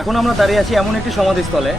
এখন আমরা দাঁড়িয়ে আছি এমন একটি সমাধিস্থলে,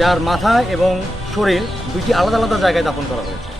যার মাথা এবং শরীর দুইটি আলাদা আলাদা জায়গায় দাফন করা হয়েছে।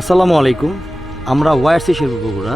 আসসালামু আলাইকুম। আমরা ওয়াইআরসি শেরপুর বগুড়া।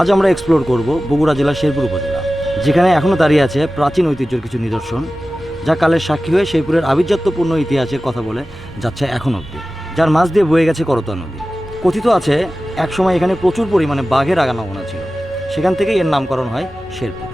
আজ আমরা এক্সপ্লোর করব বগুড়া জেলার শেরপুর উপজেলা, যেখানে এখনও দাঁড়িয়ে আছে প্রাচীন ঐতিহ্যের কিছু নিদর্শন, যা কালের সাক্ষী হয়ে শেরপুরের আভিজাত্যপূর্ণ ইতিহাসের কথা বলে যাচ্ছে এখন অবধি, যার মাছ দিয়ে বয়ে গেছে করতা নদী। কথিত আছে, একসময় এখানে প্রচুর পরিমাণে বাঘের আগানাগোনা ছিল। সেখান থেকেই এর নামকরণ হয় শেরপুর।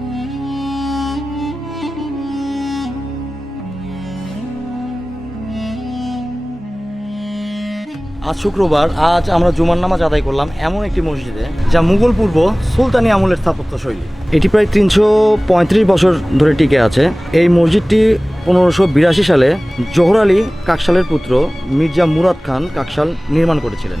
আজ শুক্রবার আজ আমরা জুমার নামাজ আদায় করলাম এমন একটি মসজিদে যা মুঘল পূর্ব সুলতানি আমলের স্থাপত্য শৈলী। এটি প্রায় তিনশো পঁয়ত্রিশ বছর ধরে টিকে আছে। এই মসজিদটি পনেরোশো বিরাশি সালে জোহর আলী কাকশালের পুত্র মির্জা মুরাদ খান কাকশাল নির্মাণ করেছিলেন।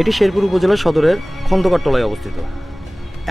এটি শেরপুর উপজেলার সদরের খন্দকার টলায় অবস্থিত।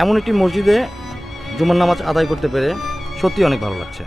এমন একটি মসজিদে জুমার নামাজ আদায় করতে পেরে সত্যি অনেক ভালো লাগছে।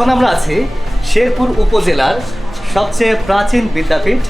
এখন আমরা আছি শেরপুর উপজেলার সবচেয়ে প্রাচীন বিদ্যাপীঠ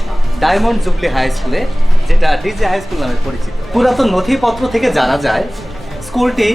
ডায়মন্ড জুবলি হাই স্কুলে, যেটা ডিজে হাই স্কুল নামে পরিচিত। পুরাতন নথিপত্র থেকে জানা যায়, স্কুলটি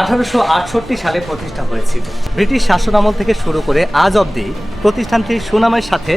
আঠারোশো আটষট্টি সালে প্রতিষ্ঠা হয়েছিল। ব্রিটিশ শাসনামল থেকে শুরু করে আজ অবধি প্রতিষ্ঠানটি সুনামের সাথে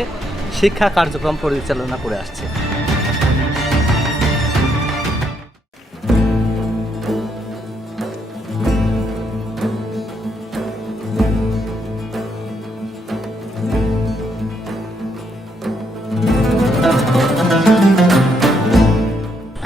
শিক্ষা কার্যক্রম পরিচালনা করে আসছে।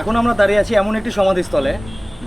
এখন আমরা দাঁড়িয়ে আছি এমন একটি সমাধিস্থলে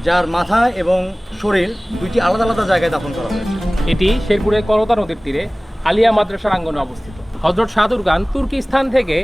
যার মাথা এবং শরীর দুইটি আলাদা আলাদা জায়গায় দাফন করা হয়েছে। এটি শেরপুরের করতা নদীর তীরে আলিয়া মাদ্রাসার আঙ্গনে অবস্থিত। হজরত শাহদুরগান তুর্কিস্তান থেকে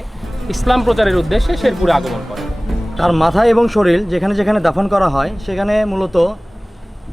ইসলাম প্রচারের উদ্দেশ্যে শেরপুরে আগমন করে তার মাথা এবং শরীর যেখানে যেখানে দাফন করা হয় সেখানে মূলত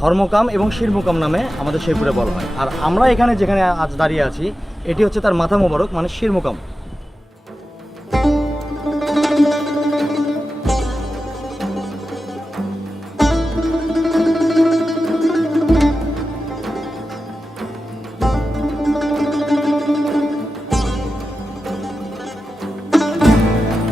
ধর্মকাম এবং শিরমুকাম নামে আমাদের শেরপুরে বলা হয়। আর আমরা এখানে যেখানে আজ দাঁড়িয়ে আছি এটি হচ্ছে তার মাথা মোবারক মানে শিরমুকাম।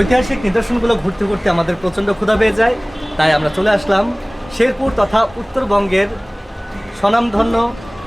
ঐতিহাসিক নিদর্শনগুলো ঘুরতে ঘুরতে আমাদের প্রচণ্ড ক্ষুধা পেয়ে যায়। তাই আমরা চলে আসলাম শেরপুর তথা উত্তরবঙ্গের স্বনামধন্য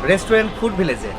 রেস্টুরেন্ট ফুড ভিলেজে।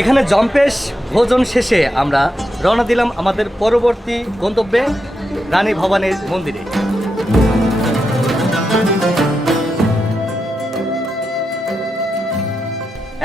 এখানে জম্পেশ ভোজন শেষে আমরা রওনা দিলাম আমাদের পরবর্তী গন্তব্যে রানী ভবানীর মন্দিরে।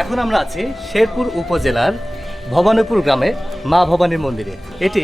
এখন আমরা আছি শেরপুর উপজেলার ভবানীপুর গ্রামে মা ভবানীর মন্দিরে। এটি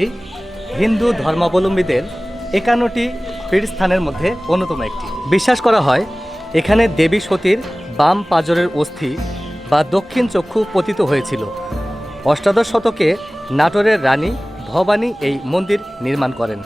হিন্দু ধর্মাবলম্বীদের একান্নটি পীঠস্থানের মধ্যে অন্যতম একটি। বিশ্বাস করা হয়, এখানে দেবী সতীর বাম পাজরের অস্থি বা দক্ষিণ চক্ষু পতিত হয়েছিল। অষ্টাদশ শতকে নাটোরের রানী ভবানী এই মন্দির নির্মাণ করেন।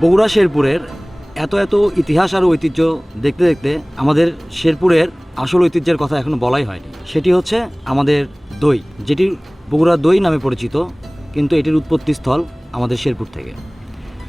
বগুড়া শেরপুরের এত এত ইতিহাস আর ঐতিহ্য দেখতে দেখতে আমাদের শেরপুরের আসল ঐতিহ্যের কথা এখনও বলাই হয়নি। সেটি হচ্ছে আমাদের দই, যেটি বগুড়া দই নামে পরিচিত, কিন্তু এটির উৎপত্তি স্থল আমাদের শেরপুর থেকে।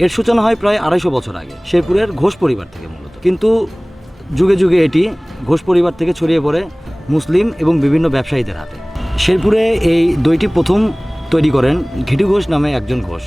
এর সূচনা হয় প্রায় আড়াইশো বছর আগে, শেরপুরের ঘোষ পরিবার থেকে মূলত। কিন্তু যুগে যুগে এটি ঘোষ পরিবার থেকে ছড়িয়ে পড়ে মুসলিম এবং বিভিন্ন ব্যবসায়ীদের হাতে। শেরপুরে এই দইটি প্রথম তৈরি করেন ঘিটু ঘোষ নামে একজন ঘোষ।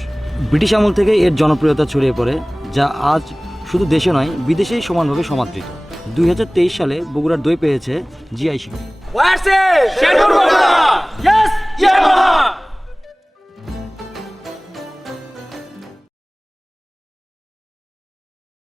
ব্রিটিশ আমল থেকে এর জনপ্রিয়তা ছড়িয়ে পড়ে, যা আজ শুধু দেশে নয়, বিদেশেই সমানভাবে সমাদৃত। দুই হাজার তেইশ সালে বগুড়ার দই পেয়েছে জিআই